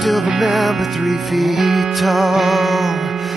still remember three feet tall.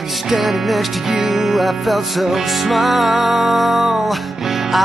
Standing next to you, I felt so small.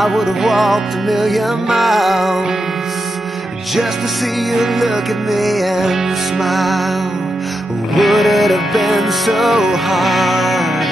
I would have walked a million miles just to see you look at me and smile. Would it have been so hard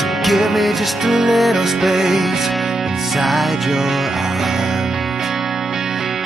to give me just a little space inside your arms?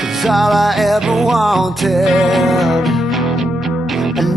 Cause all I ever wanted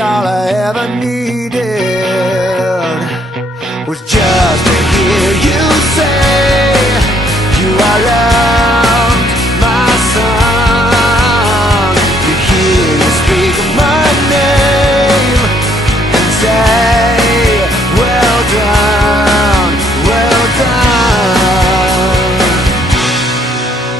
all I ever needed was just to hear you say you are loved, my son. To hear you speak my name and say, well done, well done.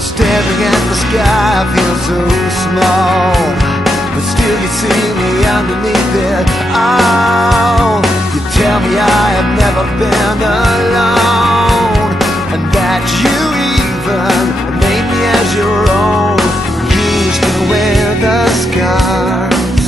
Staring at the sky, I feel so small. But still you see me underneath it. All You tell me I have never been alone. And that you even made me as your own. You still wear the scars.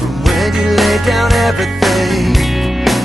From when you laid down everything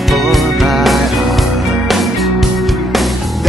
for my heart.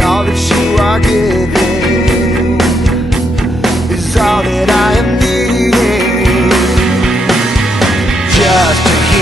All that you are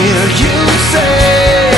hear you say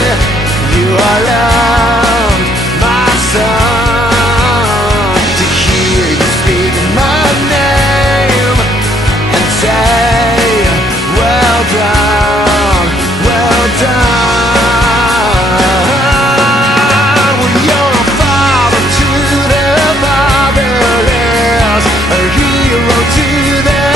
you are loved.